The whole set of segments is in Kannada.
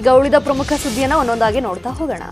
ಈಗ ಉಳಿದ ಪ್ರಮುಖ ಸುದ್ದಿಯನ್ನ ಒಂದೊಂದಾಗಿ ನೋಡ್ತಾ ಹೋಗೋಣ.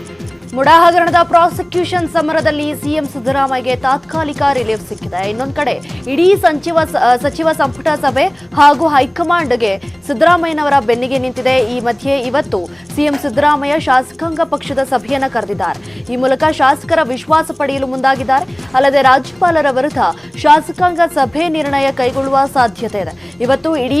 ಮುಡಾ ಹಗರಣದ ಪ್ರಾಸಿಕ್ಯೂಷನ್ ಸಮರದಲ್ಲಿ ಸಿಎಂ ಸಿದ್ದರಾಮಯ್ಯಗೆ ತಾತ್ಕಾಲಿಕ ರಿಲೀಫ್ ಸಿಕ್ಕಿದೆ. ಇನ್ನೊಂದು ಕಡೆ, ಇಡೀ ಸಚಿವ ಸಚಿವ ಸಂಪುಟ ಸಭೆ ಹಾಗೂ ಹೈಕಮಾಂಡ್ಗೆ ಸಿದ್ದರಾಮಯ್ಯನವರ ಬೆನ್ನಿಗೆ ನಿಂತಿದೆ. ಈ ಮಧ್ಯೆ ಇವತ್ತು ಸಿಎಂ ಸಿದ್ದರಾಮಯ್ಯ ಶಾಸಕಾಂಗ ಪಕ್ಷದ ಸಭೆಯನ್ನು ಕರೆದಿದ್ದಾರೆ. ಈ ಮೂಲಕ ಶಾಸಕರ ವಿಶ್ವಾಸ ಪಡೆಯಲು ಮುಂದಾಗಿದ್ದಾರೆ. ಅಲ್ಲದೆ ರಾಜ್ಯಪಾಲರ ವಿರುದ್ಧ ಶಾಸಕಾಂಗ ಸಭೆ ನಿರ್ಣಯ ಕೈಗೊಳ್ಳುವ ಸಾಧ್ಯತೆ ಇದೆ. ಇವತ್ತು ಇಡೀ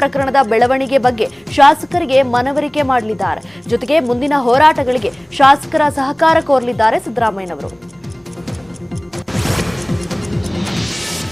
ಪ್ರಕರಣದ ಬೆಳವಣಿಗೆ ಬಗ್ಗೆ ಶಾಸಕರಿಗೆ ಮನವರಿಕೆ ಮಾಡಲಿದ್ದಾರೆ. ಜೊತೆಗೆ ಮುಂದಿನ ಹೋರಾಟಗಳಿಗೆ ಶಾಸಕರ ಸಹಕಾರ ಕೋರಲಿದ್ದಾರೆ ಸಿದ್ದರಾಮಯ್ಯನವರು.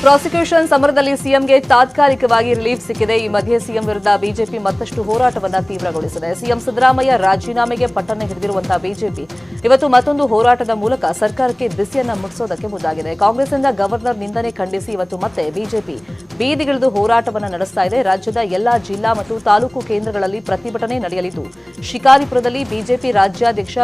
ಪ್ರಾಸಿಕ್ಯೂಷನ್ ಸಮರದಲ್ಲಿ ಸಿಎಂಗೆ ತಾತ್ಕಾಲಿಕವಾಗಿ ರಿಲೀಫ್ ಸಿಕ್ಕಿದೆ. ಈ ಮಧ್ಯೆ ಸಿಎಂ ವಿರುದ್ಧ ಬಿಜೆಪಿ ಮತ್ತಷ್ಟು ಹೋರಾಟವನ್ನು ತೀವ್ರಗೊಳಿಸಿದೆ. ಸಿಎಂ ಸಿದ್ದರಾಮಯ್ಯ ರಾಜೀನಾಮೆಗೆ ಪಟ್ಟಣ ಹಿಡಿದಿರುವಂತಹ ಬಿಜೆಪಿ ಇವತ್ತು ಮತ್ತೊಂದು ಹೋರಾಟದ ಮೂಲಕ ಸರ್ಕಾರಕ್ಕೆ ಬಿಸಿಯನ್ನ ಮುಟ್ಟಿಸೋದಕ್ಕೆ ಮುಂದಾಗಿದೆ. ಕಾಂಗ್ರೆಸ್ನಿಂದ ಗವರ್ನರ್ ನಿಂದನೆ ಖಂಡಿಸಿ ಇವತ್ತು ಮತ್ತೆ ಬಿಜೆಪಿ ಬೀದಿಗಿಳಿದು ಹೋರಾಟವನ್ನು ನಡೆಸ್ತಾ ಇದೆ. ರಾಜ್ಯದ ಎಲ್ಲಾ ಜಿಲ್ಲಾ ಮತ್ತು ತಾಲೂಕು ಕೇಂದ್ರಗಳಲ್ಲಿ ಪ್ರತಿಭಟನೆ ನಡೆಯಲಿದ್ದು, ಶಿಕಾರಿಪುರದಲ್ಲಿ ಬಿಜೆಪಿ ರಾಜ್ಯಾಧ್ಯಕ್ಷ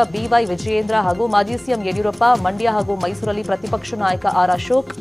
ಬಿವೈ ವಿಜಯೇಂದ್ರ ಹಾಗೂ ಮಾಜಿ ಸಿಎಂ ಯಡಿಯೂರಪ್ಪ, ಮಂಡ್ಯ ಹಾಗೂ ಮೈಸೂರಲ್ಲಿ ಪ್ರತಿಪಕ್ಷ ನಾಯಕ ಆರ್ ಅಶೋಕ್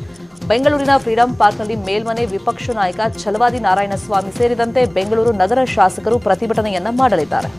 ಬೆಂಗಳೂರಿನ ಫ್ರೀಡಂ ಪಾರ್ಕ್ನಲ್ಲಿ ಮೇಲ್ಮನೆ ವಿಪಕ್ಷ ನಾಯಕ ಛಲವಾದಿ ನಾರಾಯಣಸ್ವಾಮಿ ಸೇರಿದಂತೆ ಬೆಂಗಳೂರು ನಗರ ಶಾಸಕರು ಪ್ರತಿಭಟನೆಯನ್ನ ಮಾಡಲಿದ್ದಾರೆ.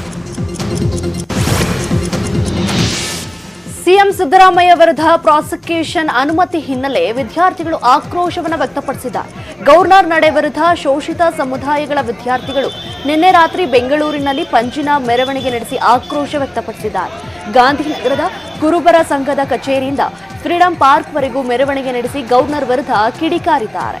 ಸಿಎಂ ಸಿದ್ದರಾಮಯ್ಯ ವಿರುದ್ಧ ಪ್ರಾಸಿಕ್ಯೂಷನ್ ಅನುಮತಿ ಹಿನ್ನೆಲೆ ವಿದ್ಯಾರ್ಥಿಗಳು ಆಕ್ರೋಶವನ್ನು ವ್ಯಕ್ತಪಡಿಸಿದ್ದಾರೆ. ಗವರ್ನರ್ ನಡೆ ವಿರುದ್ಧ ಶೋಷಿತ ಸಮುದಾಯಗಳ ವಿದ್ಯಾರ್ಥಿಗಳು ನಿನ್ನೆ ರಾತ್ರಿ ಬೆಂಗಳೂರಿನಲ್ಲಿ ಪಂಜಿನ ಮೆರವಣಿಗೆ ನಡೆಸಿ ಆಕ್ರೋಶ ವ್ಯಕ್ತಪಡಿಸಿದ್ದಾರೆ. ಗಾಂಧಿನಗರದ ಕುರುಬರ ಸಂಘದ ಕಚೇರಿಯಿಂದ ಫ್ರೀಡಂ ಪಾರ್ಕ್ವರೆಗೂ ಮೆರವಣಿಗೆ ನಡೆಸಿ ಗವರ್ನರ್ ವಿರುದ್ಧ ಕಿಡಿಕಾರಿದ್ದಾರೆ.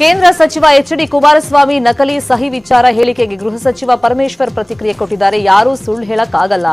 ಕೇಂದ್ರ ಸಚಿವ ಎಚ್ ಡಿ ಕುಮಾರಸ್ವಾಮಿ ನಕಲಿ ಸಹಿ ವಿಚಾರ ಹೇಳಿಕೆಗೆ ಗೃಹ ಸಚಿವ ಪರಮೇಶ್ವರ್ ಪ್ರತಿಕ್ರಿಯೆ ಕೊಟ್ಟಿದ್ದಾರೆ. ಯಾರೂ ಸುಳ್ಳು ಹೇಳಕ್ಕಾಗಲ್ಲ.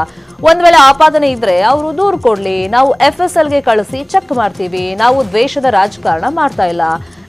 ಒಂದ್ ವೇಳೆ ಆಪಾದನೆ ಇದ್ರೆ ಅವರು ದೂರು ಕೊಡ್ಲಿ. ನಾವು ಎಫ್ಎಸ್ಎಲ್ಗೆ ಕಳಿಸಿ ಚೆಕ್ ಮಾಡ್ತೀವಿ. ನಾವು ದ್ವೇಷದ ರಾಜಕಾರಣ ಮಾಡ್ತಾ ಇಲ್ಲ.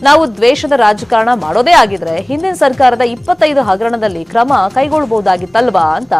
ನಾವು ದ್ವೇಷದ ರಾಜಕಾರಣ ಮಾಡೋದೇ ಆಗಿದ್ರೆ ಹಿಂದಿನ ಸರ್ಕಾರದ ಇಪ್ಪತ್ತೈದು ಹಗರಣದಲ್ಲಿ ಕ್ರಮ ಕೈಗೊಳ್ಳಬಹುದಾಗಿತ್ತಲ್ವಾ ಅಂತ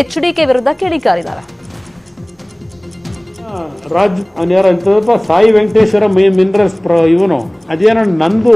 ಎಚ್ ಡಿಕೆ ವಿರುದ್ಧ ಕಿಡಿಕಾರಿದ್ದಾರೆ. ರಾಜ್ ಯಾರ ಅಂತದಪ್ಪ, ಸಾಯಿ ವೆಂಕಟೇಶ್ವರ ಮಿನರಲ್ಸ್ ಇವನು, ಅದೇನೋ ನಂದು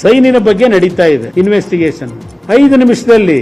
ಸೈನಿನ ಬಗ್ಗೆ ನಡೀತಾ ಇದೆ ಇನ್ವೆಸ್ಟಿಗೇಷನ್ ಐದು ನಿಮಿಷದಲ್ಲಿ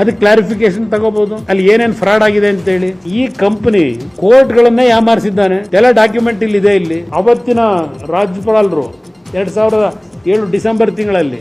ಅದು ಕ್ಲಾರಿಫಿಕೇಶನ್ ತಗೋಬಹುದು ಅಲ್ಲಿ ಏನೇನ್ ಫ್ರಾಡ್ ಆಗಿದೆ ಅಂತ ಹೇಳಿ ಈ ಕಂಪನಿ ಕೋರ್ಟ್ ಗಳನ್ನೇ ಯಾಮಾರಿಸಿದ್ದಾನೆ, ಎಲ್ಲ ಡಾಕ್ಯುಮೆಂಟ್ ಇಲ್ಲಿ ಇದೆ ಇಲ್ಲಿ. ಅವತ್ತಿನ ರಾಜ್ಯಪಾಲರು ಎರಡ್ ಸಾವಿರದ ಏಳು ಡಿಸೆಂಬರ್ ತಿಂಗಳಲ್ಲಿ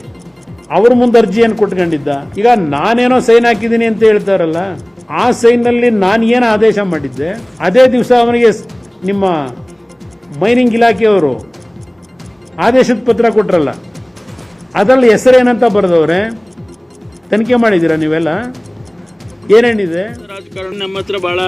ಅವ್ರ ಮುಂದೆ ಅರ್ಜಿಯನ್ನು ಕೊಟ್ಕೊಂಡಿದ್ದ. ಈಗ ನಾನೇನೋ ಸೈನ್ ಹಾಕಿದ್ದೀನಿ ಅಂತ ಹೇಳ್ತಾರಲ್ಲ, ಆ ಸೈನ್ನಲ್ಲಿ ನಾನು ಏನು ಆದೇಶ ಮಾಡಿದ್ದೆ, ಅದೇ ದಿವಸ ಅವನಿಗೆ ನಿಮ್ಮ ಮೈನಿಂಗ್ ಇಲಾಖೆಯವರು ಆದೇಶದ ಪತ್ರ ಕೊಟ್ರಲ್ಲ, ಅದರಲ್ಲಿ ಹೆಸರೇನಂತ ಬರೆದವ್ರೆ, ತನಿಖೆ ಮಾಡಿದ್ದೀರಾ ನೀವೆಲ್ಲ? ಏನೇನಿದೆ ರಾಜಕಾರಣ ನಮ್ಮ ಹತ್ರ ಭಾಳ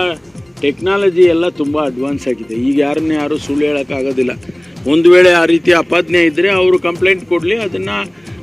ಟೆಕ್ನಾಲಜಿ ಎಲ್ಲ ತುಂಬ ಅಡ್ವಾನ್ಸ್ ಆಗಿದೆ. ಈಗ ಯಾರನ್ನ ಯಾರು ಸುಳ್ಳು ಹೇಳೋಕ್ಕಾಗೋದಿಲ್ಲ. ಒಂದು ವೇಳೆ ಆ ರೀತಿ ಅಪಾದನೆ ಇದ್ದರೆ ಅವರು ಕಂಪ್ಲೇಂಟ್ ಕೊಡಲಿ ಅದನ್ನು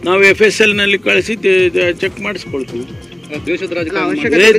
ನಾವು ಎಫ್ ಎಸ್ ಎಲ್ನಲ್ಲಿ ಕಳಿಸಿ ಚೆಕ್ ಮಾಡಿಸ್ಕೊಳ್ತೀವಿ.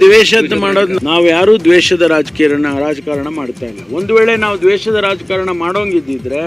ದ್ವೇಷದ ಮಾಡೋದು ನಾವು ಯಾರೂ ದ್ವೇಷದ ರಾಜಕೀಯ ರಾಜಕಾರಣ ಮಾಡ್ತಾ ಇಲ್ಲ. ಒಂದು ವೇಳೆ ನಾವು ದ್ವೇಷದ ರಾಜಕಾರಣ ಮಾಡೋಂಗಿದ್ದಿದ್ರೆ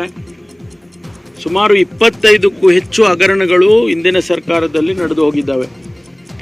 ಸುಮಾರು ಇಪ್ಪತ್ತೈದಕ್ಕೂ ಹೆಚ್ಚು ಹಗರಣಗಳು ಹಿಂದಿನ ಸರ್ಕಾರದಲ್ಲಿ ನಡೆದು ಹೋಗಿದ್ದಾವೆ.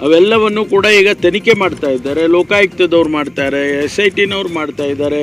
ಅವೆಲ್ಲವನ್ನು ಕೂಡ ಈಗ ತನಿಖೆ ಮಾಡ್ತಾ ಇದ್ದಾರೆ. ಲೋಕಾಯುಕ್ತದವ್ರು ಮಾಡ್ತಾರೆ ಎಸ್ ಐ ಟಿನವ್ರು ಮಾಡ್ತಾ ಇದ್ದಾರೆ.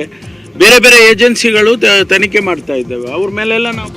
ಬೇರೆ ಬೇರೆ ಏಜೆನ್ಸಿಗಳು ತನಿಖೆ ಮಾಡ್ತಾ ಇದ್ದಾವೆ. ಅವ್ರ ಮೇಲೆಲ್ಲ ನಾವು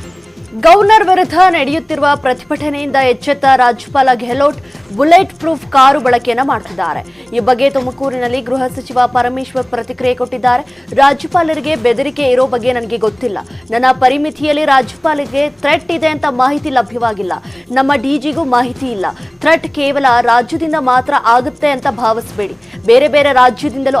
ಗವರ್ನರ್ ವಿರುದ್ಧ ನಡೆಯುತ್ತಿರುವ ಪ್ರತಿಭಟನೆಯಿಂದ ಎಚ್ಚೆತ್ತ ರಾಜ್ಯಪಾಲ ಗೆಹ್ಲೋಟ್ ಬುಲೆಟ್ ಪ್ರೂಫ್ ಕಾರು ಬಳಕೆಯನ್ನು ಮಾಡ್ತಿದ್ದಾರೆ. ಈ ಬಗ್ಗೆ ತುಮಕೂರಿನಲ್ಲಿ ಗೃಹ ಸಚಿವ ಪರಮೇಶ್ವರ್ ಪ್ರತಿಕ್ರಿಯೆ ಕೊಟ್ಟಿದ್ದಾರೆ. ರಾಜ್ಯಪಾಲರಿಗೆ ಬೆದರಿಕೆ ಇರೋ ಬಗ್ಗೆ ನನಗೆ ಗೊತ್ತಿಲ್ಲ. ನನ್ನ ಪರಿಮಿತಿಯಲ್ಲಿ ರಾಜ್ಯಪಾಲರಿಗೆ ಥ್ರೆಟ್ ಇದೆ ಅಂತ ಮಾಹಿತಿ ಲಭ್ಯವಾಗಿಲ್ಲ. ನಮ್ಮ ಡಿಜಿಗೂ ಮಾಹಿತಿ ಇಲ್ಲ. ಥ್ರೆಟ್ ಕೇವಲ ರಾಜ್ಯದಿಂದ ಮಾತ್ರ ಆಗುತ್ತೆ ಅಂತ ಭಾವಿಸಬೇಡಿ. ಬೇರೆ ಬೇರೆ ರಾಜ್ಯದಿಂದಲೂ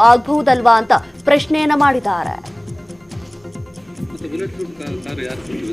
ಆಗಬಹುದಲ್ವಾ ಅಂತ ಪ್ರಶ್ನೆಯನ್ನ ಮಾಡಿದ್ದಾರೆ.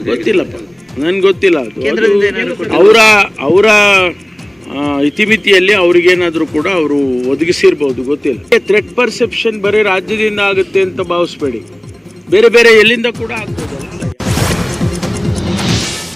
ಗೊತ್ತಿಲ್ಲಪ್ಪ. ನನ್ಗೆ ಗೊತ್ತಿಲ್ಲ ಅವರ ಅವರ ಇತಿಮಿತಿಯಲ್ಲಿ ಅವ್ರಿಗೇನಾದರೂ ಕೂಡ ಅವರು ಒದಗಿಸಿರ್ಬೋದು ಗೊತ್ತಿಲ್ಲ. ಥ್ರೆಟ್ ಪರ್ಸೆಪ್ಷನ್ ಬರೀ ರಾಜ್ಯದಿಂದ ಆಗುತ್ತೆ ಅಂತ ಭಾವಿಸ್ಬೇಡಿ. ಬೇರೆ ಬೇರೆ ಎಲ್ಲಿಂದ ಕೂಡ ಆಗ್ಬೋದಲ್ಲ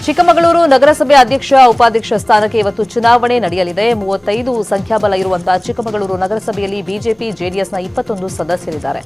ಚಿಕ್ಕಮಗಳೂರು ನಗರಸಭೆ ಅಧ್ಯಕ್ಷ ಉಪಾಧ್ಯಕ್ಷ ಸ್ಥಾನಕ್ಕೆ ಇವತ್ತು ಚುನಾವಣೆ ನಡೆಯಲಿದೆ. ಮೂವತ್ತೈದು ಸಂಖ್ಯಾಬಲ ಇರುವಂತಹ ಚಿಕ್ಕಮಗಳೂರು ನಗರಸಭೆಯಲ್ಲಿ ಬಿಜೆಪಿ ಜೆಡಿಎಸ್ನ ಇಪ್ಪತ್ತೊಂದು ಸದಸ್ಯರಿದ್ದಾರೆ.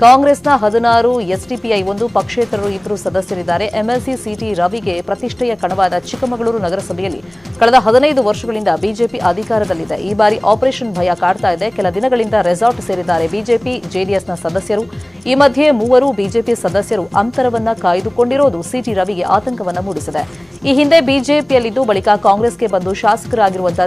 ಕಾಂಗ್ರೆಸ್ನ ಹದಿನಾರು ಎಸ್ಡಿಪಿಐ ಒಂದು ಪಕ್ಷೇತರರು ಇಬ್ಬರು ಸದಸ್ಯರಿದ್ದಾರೆ. ಎಂಎಲ್ಸಿ ಸಿಟಿ ರವಿಗೆ ಪ್ರತಿಷ್ಠೆಯ ಕಣವಾದ ಚಿಕ್ಕಮಗಳೂರು ನಗರಸಭೆಯಲ್ಲಿ ಕಳೆದ ಹದಿನೈದು ವರ್ಷಗಳಿಂದ ಬಿಜೆಪಿ ಅಧಿಕಾರದಲ್ಲಿದೆ. ಈ ಬಾರಿ ಆಪರೇಷನ್ ಭಯ ಕಾಡ್ತಾ ಇದೆ. ಕೆಲ ದಿನಗಳಿಂದ ರೆಸಾರ್ಟ್ ಸೇರಿದ್ದಾರೆ. ಬಿಜೆಪಿ, ಜೆಡಿಎಸ್ನ ಸದಸ್ಯರು. ಈ ಮಧ್ಯೆ ಮೂವರು ಬಿಜೆಪಿ ಸದಸ್ಯರು ಅಂತರವನ್ನ ಕಾಯ್ದುಕೊಂಡಿರೋದು ಸಿಟಿ ರವಿಗೆ ಆತಂಕವನ್ನು ಮೂಡಿಸಿದೆ. ಈ ಹಿಂದೆ ಬಿಜೆಪಿಯಲ್ಲಿದ್ದು ಬಳಿಕ ಕಾಂಗ್ರೆಸ್ಗೆ ಬಂದು ಶಾಸಕರಾಗಿರುವಂತಹ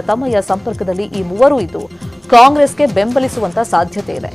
ತಮ್ಮಯ್ಯ ಸಂಪರ್ಕದಲ್ಲಿ ಈ ಮೂವರು ಇದ್ದು ಕಾಂಗ್ರೆಸ್ಗೆ ಬೆಂಬಲಿಸುವಂತ ಸಾಧ್ಯತೆ ಇದೆ.